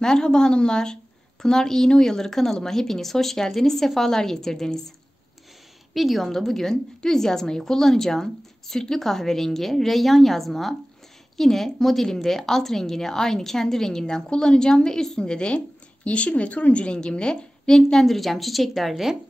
Merhaba hanımlar. Pınar İğne Oyaları kanalıma hepiniz hoş geldiniz, sefalar getirdiniz. Videomda bugün düz yazmayı kullanacağım. Sütlü kahverengi, reyyan yazma. Yine modelimde alt rengini aynı kendi renginden kullanacağım ve üstünde de yeşil ve turuncu rengimle renklendireceğim çiçeklerle.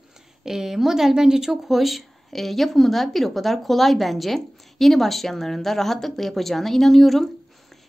E, model bence çok hoş. E, yapımı da bir o kadar kolay bence. Yeni başlayanların da rahatlıkla yapacağına inanıyorum.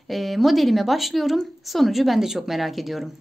E, modelime başlıyorum. Sonucu ben de çok merak ediyorum.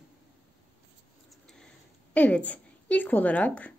Evet, ilk olarak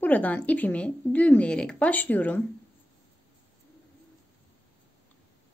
buradan ipimi düğümleyerek başlıyorum.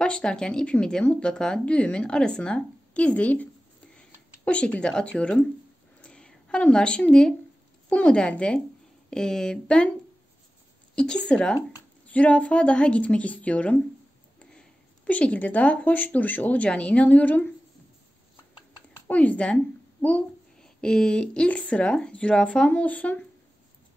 Başlarken ipimi de mutlaka düğümün arasına gizleyip o şekilde atıyorum. Hanımlar şimdi bu modelde e, ben iki sıra zürafa daha gitmek istiyorum. Bu şekilde daha hoş duruş olacağını inanıyorum. O yüzden bu e, ilk sıra zürafam olsun.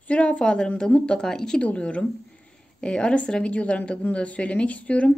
Zürafalarımda mutlaka iki doluyorum. E, ara sıra videolarımda bunu da söylemek istiyorum.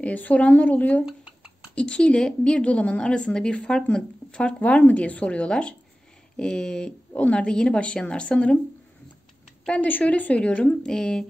E, soranlar oluyor. 2 ile 1 dolamanın arasında bir fark mı fark var mı diye soruyorlar. E, onlar da yeni başlayanlar sanırım. Ben de şöyle söylüyorum. E,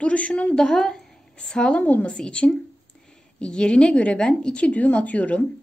duruşunun daha sağlam olması için yerine göre ben 2 düğüm atıyorum.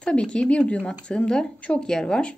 Tabii ki bir düğüm attığımda çok yer var.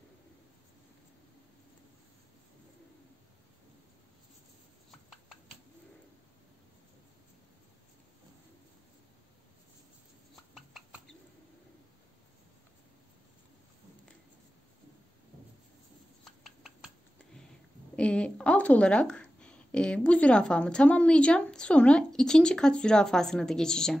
E, alt olarak e, bu zürafamı tamamlayacağım. Sonra ikinci kat zürafasını da geçeceğim.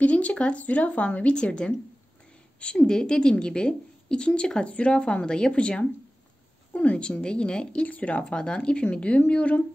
Birinci kat zürafamı bitirdim. Şimdi dediğim gibi ikinci kat zürafamı da yapacağım. Bunun için de yine ilk zürafadan ipimi düğümlüyorum.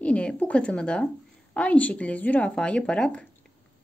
Yine bu katımı da aynı şekilde zürafa yaparak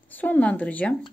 sonlandıracağım.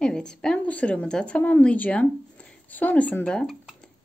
Evet ben bu sıramı da tamamlayacağım. Sonrasında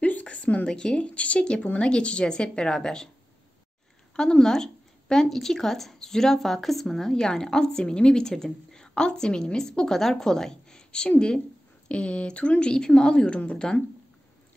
üst kısmındaki çiçek yapımına geçeceğiz hep beraber. Hanımlar ben iki kat zürafa kısmını yani alt zeminimi bitirdim. Alt zeminimiz bu kadar kolay. Şimdi e, turuncu ipimi alıyorum buradan.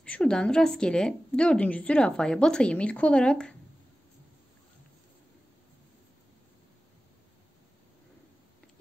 Şuradan rastgele dördüncü zürafaya batayım ilk olarak.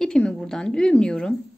İpimi buradan düğümlüyorum.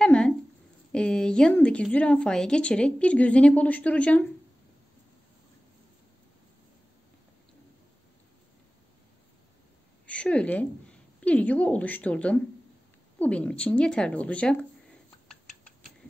Hemen e, yanındaki zürafaya geçerek bir gözenek oluşturacağım. Şöyle bir yuva oluşturdum. Bu benim için yeterli olacak.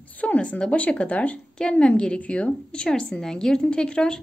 Sonrasında başa kadar gelmem gerekiyor. İçerisinden girdim tekrar.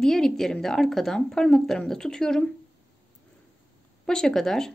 Diğer iplerimi de arkadan parmaklarımda tutuyorum. Başa kadar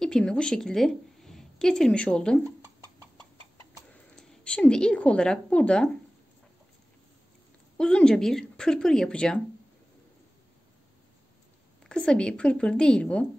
ipimi bu şekilde getirmiş oldum. Şimdi ilk olarak burada uzunca bir pırpır yapacağım. Kısa bir pırpır değil bu.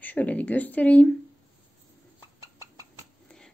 Şöyle de göstereyim.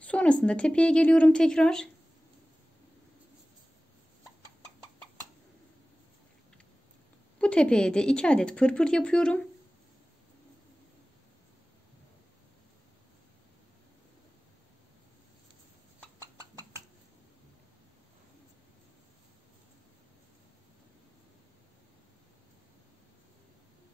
Sonrasında tepeye geliyorum tekrar. Bu tepeye de 2 adet pırpır yapıyorum.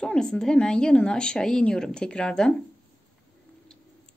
Sonrasında hemen yanına aşağıya iniyorum tekrardan.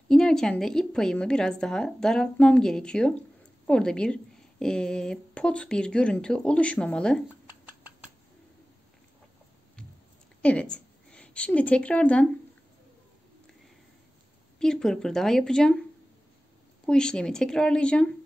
İnerken de ip payımı biraz daha daraltmam gerekiyor. Orada bir e, pot bir görüntü oluşmamalı. Evet. Şimdi tekrardan bir pırpır daha yapacağım. Bu işlemi tekrarlayacağım.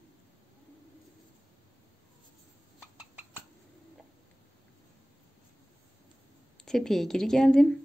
Tepeye geri geldim.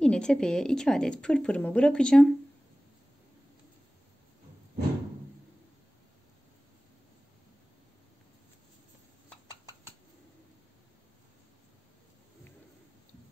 Yine tepeye 2 adet pırpırımı bırakacağım.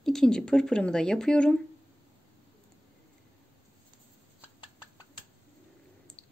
İkinci pırpırımı da yapıyorum.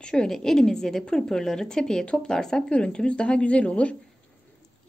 Şöyle elimizle de pırpırları tepeye toplarsak görüntümüz daha güzel olur.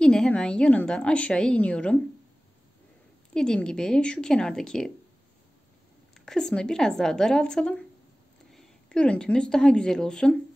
Yine hemen yanından aşağıya iniyorum. Dediğim gibi şu kenardaki kısmı biraz daha daraltalım. Görüntümüz daha güzel olsun.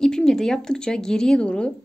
İpimle de yaptıkça geriye doğru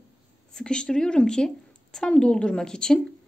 sıkıştırıyorum ki tam doldurmak için.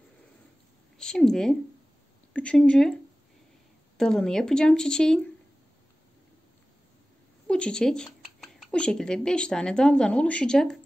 Şimdi üçüncü dalını yapacağım çiçeğin. Bu çiçek bu şekilde 5 tane daldan oluşacak.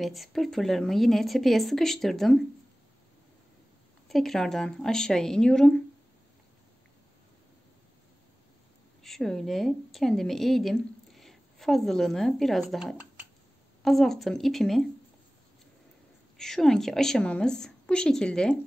Evet pırpırlarımı yine tepeye sıkıştırdım. Tekrardan aşağıya iniyorum. Şöyle kendimi eğdim. Fazlalığını biraz daha azalttım ipimi. Şu anki aşamamız bu şekilde.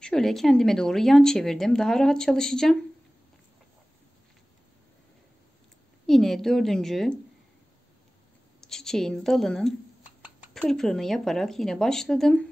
Şöyle kendime doğru yan çevirdim. Daha rahat çalışacağım. Yine dördüncü çiçeğin dalının pırpırını yaparak yine başladım.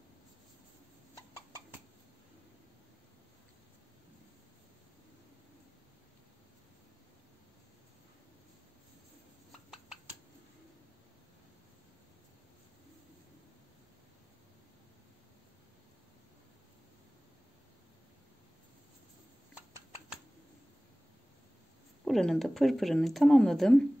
Buranın da pırpırını tamamladım.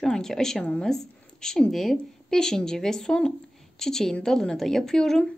Şu anki aşamamız. Şimdi 5. ve son çiçeğin dalını da yapıyorum.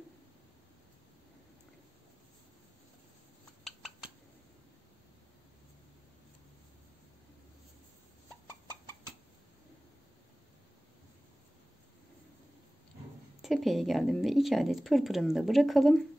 Tepeye geldim ve 2 adet pırpırını da bırakalım.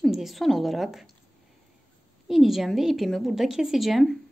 Şimdi son olarak ineceğim ve ipimi burada keseceğim.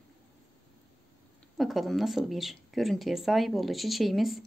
Bakalım nasıl bir görüntüye sahip oldu çiçeğimiz.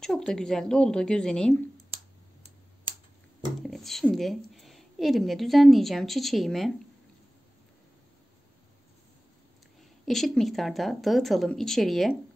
Çok da güzel doldu gözeneğim. Evet şimdi elimle düzenleyeceğim çiçeğimi. Eşit miktarda dağıtalım içeriye.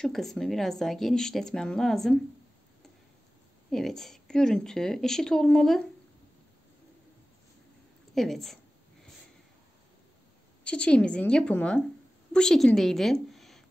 Şu kısmı biraz daha genişletmem lazım. Evet görüntü eşit olmalı. Evet. Çiçeğimizin yapımı bu şekildeydi.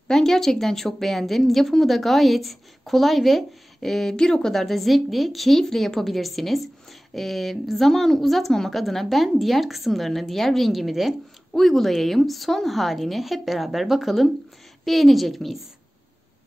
Ben gerçekten çok beğendim. Yapımı da gayet kolay ve e, bir o kadar da zevkli, keyifle yapabilirsiniz. E, zamanı uzatmamak adına ben diğer kısımlarını, diğer rengimi de uygulayayım. Son halini hep beraber bakalım beğenecek miyiz?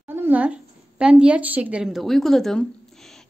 Hanımlar ben diğer çiçeklerimde uyguladım.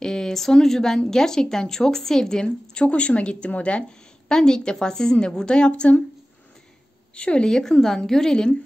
Ee, sonucu ben gerçekten çok sevdim. Çok hoşuma gitti model. Ben de ilk defa sizinle burada yaptım. Şöyle yakından görelim.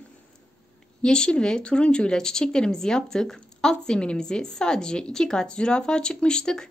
Yeşil ve turuncuyla çiçeklerimizi yaptık. alt zeminimizi sadece iki kat zürafa çıkmıştık.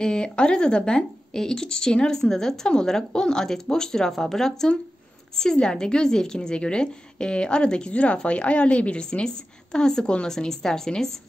E, arada da ben e, iki çiçeğin arasında da tam olarak 10 adet boş zürafa bıraktım. Sizler de göz zevkinize göre e, aradaki zürafayı ayarlayabilirsiniz. Daha sık olmasını isterseniz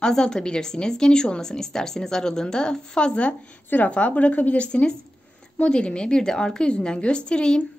azaltabilirsiniz. Geniş olmasını isterseniz aralığında fazla zürafa bırakabilirsiniz. Modelimi bir de arka yüzünden göstereyim.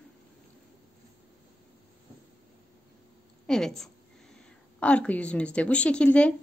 Evet. Arka yüzümüzde bu şekilde.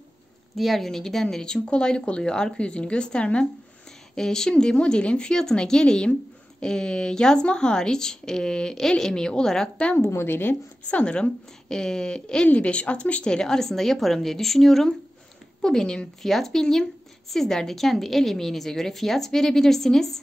Diğer yöne gidenler için kolaylık oluyor arka yüzünü göstermem. Ee, şimdi modelin fiyatına geleyim. Ee, yazma hariç e, el emeği olarak ben bu modeli sanırım e, 55-60 TL arasında yaparım diye düşünüyorum. Bu benim fiyat bilgim. Sizler de kendi el emeğinize göre fiyat verebilirsiniz.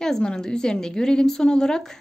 Yazmanın da üzerinde görelim son olarak.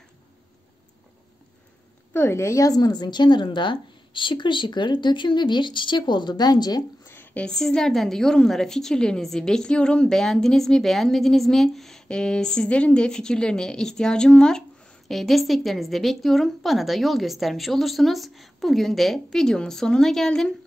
Böyle yazmanızın kenarında şıkır şıkır dökümlü bir çiçek oldu bence. E, sizlerden de yorumlara fikirlerinizi bekliyorum. Beğendiniz mi, beğenmediniz mi? E, sizlerin de fikirlerine ihtiyacım var. E, desteklerinizi de bekliyorum. Bana da yol göstermiş olursunuz. Bugün de videomun sonuna geldim.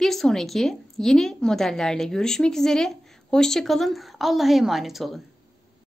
Bir sonraki yeni modellerle görüşmek üzere. Hoşçakalın. Allah'a emanet olun.